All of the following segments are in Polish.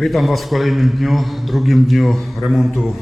Witam Was w kolejnym dniu, drugim dniu remontu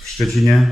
w Szczecinie.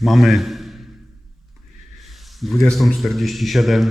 Mamy 20.47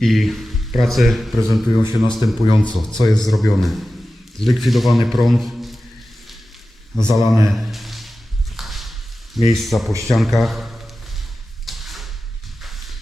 i prace prezentują się następująco. Co jest zrobione? Zlikwidowany prąd, zalane miejsca po ściankach,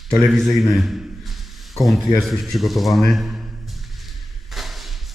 telewizyjny kąt jest już przygotowany,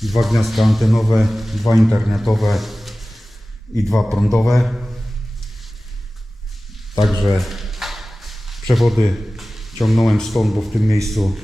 dwa gniazdka antenowe, dwa internetowe i dwa prądowe. Także przewody ciągnąłem stąd, bo w tym miejscu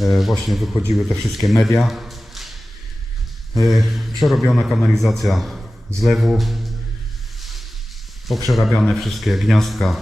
e, właśnie wychodziły te wszystkie media. E, Przerobiona kanalizacja z lewu, poprzerabiane wszystkie gniazdka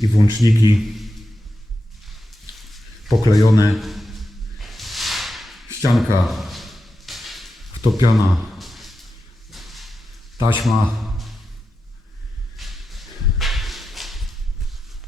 i włączniki, poklejone, ścianka wtopiona taśma.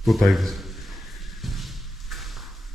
Tutaj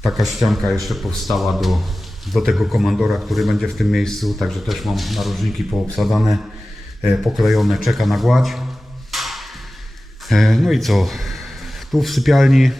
taka ścianka jeszcze powstała do, do tego komandora, który będzie w tym miejscu, także też mam narożniki poobsadane, e, poklejone, czeka na gładź. E, No i co? Tu w sypialni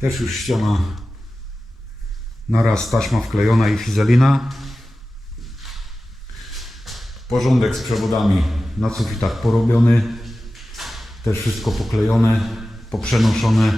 też już ściana naraz taśma wklejona i fizelina. Porządek z przewodami na sufitach porobiony. Też wszystko poklejone, poprzenoszone,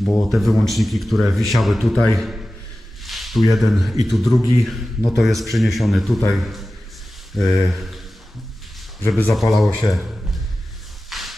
bo te wyłączniki, które wisiały tutaj, tu jeden i tu drugi, no to jest przeniesiony tutaj, yy, żeby zapalało się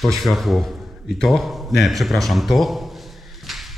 to światło i to. Nie, przepraszam, to.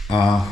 A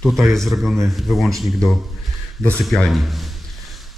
tutaj jest zrobiony wyłącznik do, do sypialni.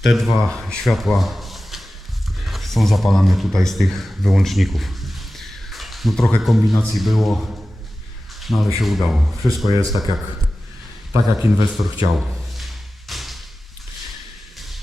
Te dwa światła są zapalane tutaj z tych wyłączników. No trochę kombinacji było, no ale się udało. Wszystko jest tak jak, tak jak inwestor chciał.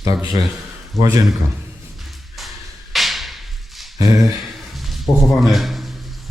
Także łazienka. E, pochowane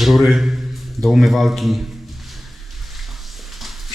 rury do umywalki.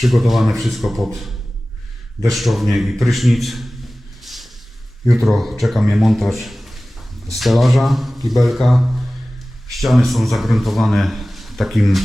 Przygotowane wszystko pod deszczownię i prysznic. Jutro czeka mnie montaż stelaża, kibelka. Ściany są zagruntowane takim,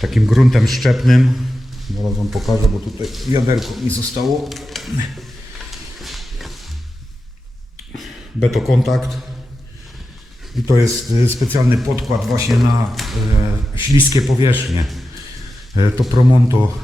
takim gruntem szczepnym. Zaraz Wam pokażę, bo tutaj wiaderko mi zostało. Betokontakt. I to jest y, specjalny podkład właśnie na e, śliskie powierzchnie. E, to Promonto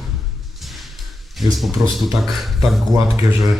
jest po prostu tak, tak gładkie, że,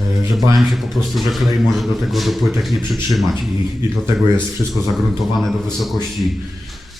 e, że bałem się po prostu, że klej może do tego do płytek nie przytrzymać i, i dlatego jest wszystko zagruntowane do wysokości,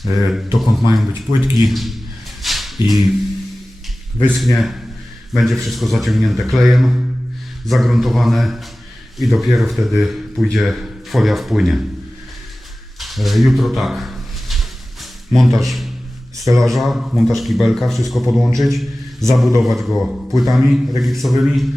e, dokąd mają być płytki i wyschnie, będzie wszystko zaciągnięte klejem, zagruntowane i dopiero wtedy pójdzie folia w płynie. E, Jutro tak, montaż stelaża, montaż kibelka, wszystko podłączyć, zabudować go płytami regipsowymi,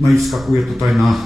no i wskakuję tutaj na,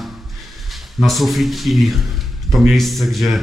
na sufit i to miejsce, gdzie,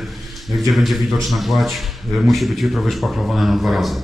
gdzie będzie widoczna gładź, y, musi być jutro wyszpachlowane na dwa razy.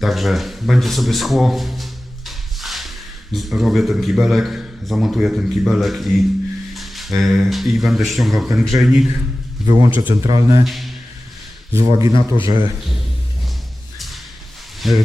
Także będzie sobie schło, robię ten kibelek, zamontuję ten kibelek i, y, i będę ściągał ten grzejnik, wyłączę centralne z uwagi na to, że E,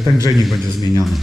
Ten grzejnik będzie zmieniany.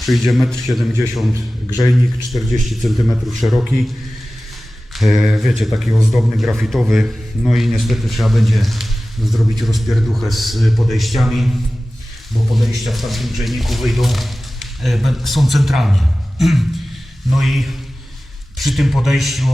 Przyjdzie 1,70 m grzejnik, 40 cm szeroki. E, Wiecie, taki ozdobny, grafitowy. No i niestety trzeba będzie zrobić rozpierduchę z podejściami, bo podejścia w takim grzejniku wyjdą, e, są centralnie. No i przy tym podejściu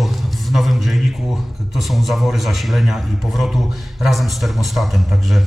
w nowym grzejniku to są zawory zasilenia i powrotu razem z termostatem, także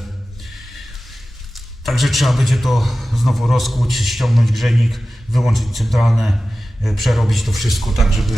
Także trzeba będzie to znowu rozkłuć, ściągnąć grzejnik, wyłączyć centralne, e, przerobić to wszystko tak, żeby,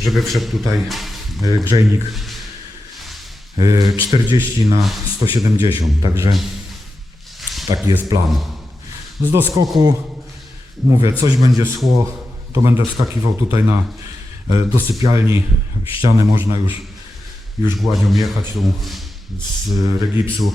żeby wszedł tutaj e, grzejnik e, 40 na 170. Także taki jest plan. Z doskoku mówię, coś będzie schło, to będę wskakiwał tutaj na e, do sypialni. Ścianę można już, już gładzią jechać tą z regipsu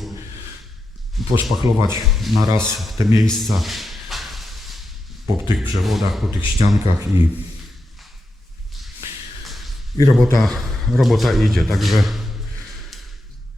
poszpachlować na raz te miejsca po tych przewodach, po tych ściankach i, i robota, robota idzie. Także,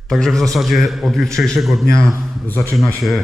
także w zasadzie od jutrzejszego dnia zaczyna się,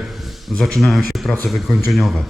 zaczynają się prace wykończeniowe.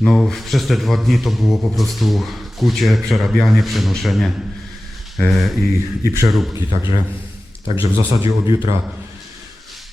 No, przez te dwa dni to było po prostu kucie, przerabianie, przenoszenie e, i, i przeróbki. Także, także w zasadzie od jutra,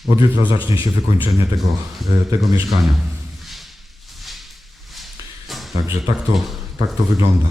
od jutra zacznie się wykończenie tego, e, tego mieszkania. Także tak to, tak to wygląda.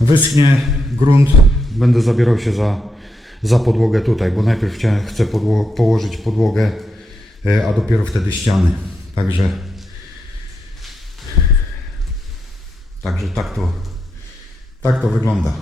Wyschnie grunt, będę zabierał się za, za podłogę tutaj, bo najpierw chcę podło, położyć podłogę, e, a dopiero wtedy ściany. Także Także tak to, tak to wygląda.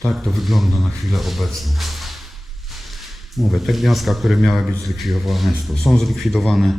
Tak to wygląda na chwilę obecną. Mówię, te gniazdka, które miały być zlikwidowane, są zlikwidowane.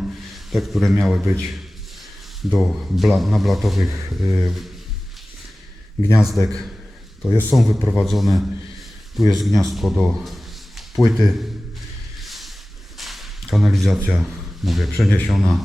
Te, które miały być do bla, nablatowych y, gniazdek, to jest, są wyprowadzone. Tu jest gniazdko do płyty kanalizacja, mówię, przeniesiona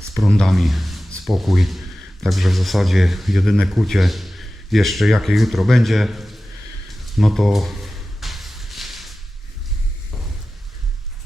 z prądami, spokój. Także w zasadzie jedyne kucie jeszcze jakie jutro będzie, no to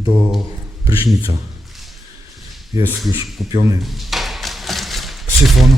do prysznica. Jest już kupiony syfon.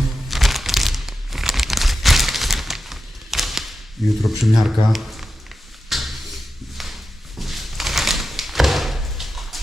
Jutro przymiarka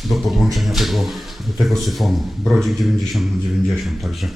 do podłączenia tego, tego syfonu. Brodzik 90 na 90, także,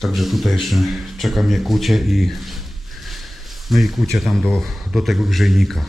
także tutaj jeszcze czeka mnie kucie i no i kucie tam do, do tego grzejnika.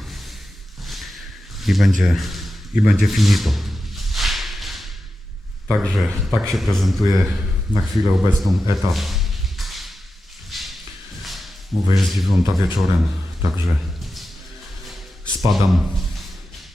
I będzie, I będzie finito. Także tak się prezentuje na chwilę obecną etap. Mówię, jest dziewiąta wieczorem, także spadam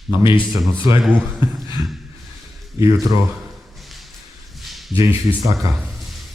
na miejsce noclegu i jutro dzień świstaka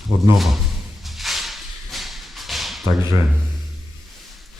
od nowa. Także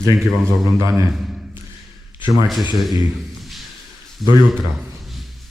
dzięki Wam za oglądanie. Trzymajcie się i do jutra.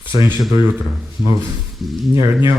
W sensie do jutra. No, nie, nie,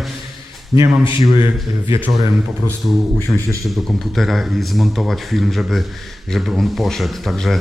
nie mam siły wieczorem po prostu usiąść jeszcze do komputera i zmontować film, żeby, żeby on poszedł. Także,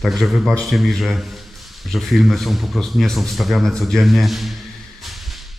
także wybaczcie mi, że że filmy są po prostu nie są wstawiane codziennie.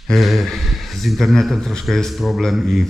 E, Z internetem troszkę jest problem i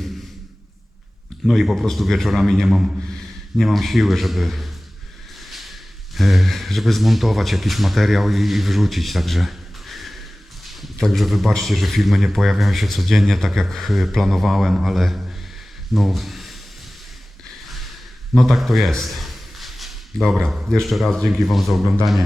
no i po prostu wieczorami nie mam, nie mam siły, żeby, e, żeby zmontować jakiś materiał i, i wrzucić, także także wybaczcie, że filmy nie pojawiają się codziennie tak jak e, planowałem, ale no no tak to jest. Dobra, jeszcze raz dzięki Wam za oglądanie.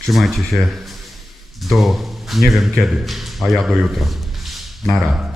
Trzymajcie się do nie wiem kiedy, a ja do jutra. Nara.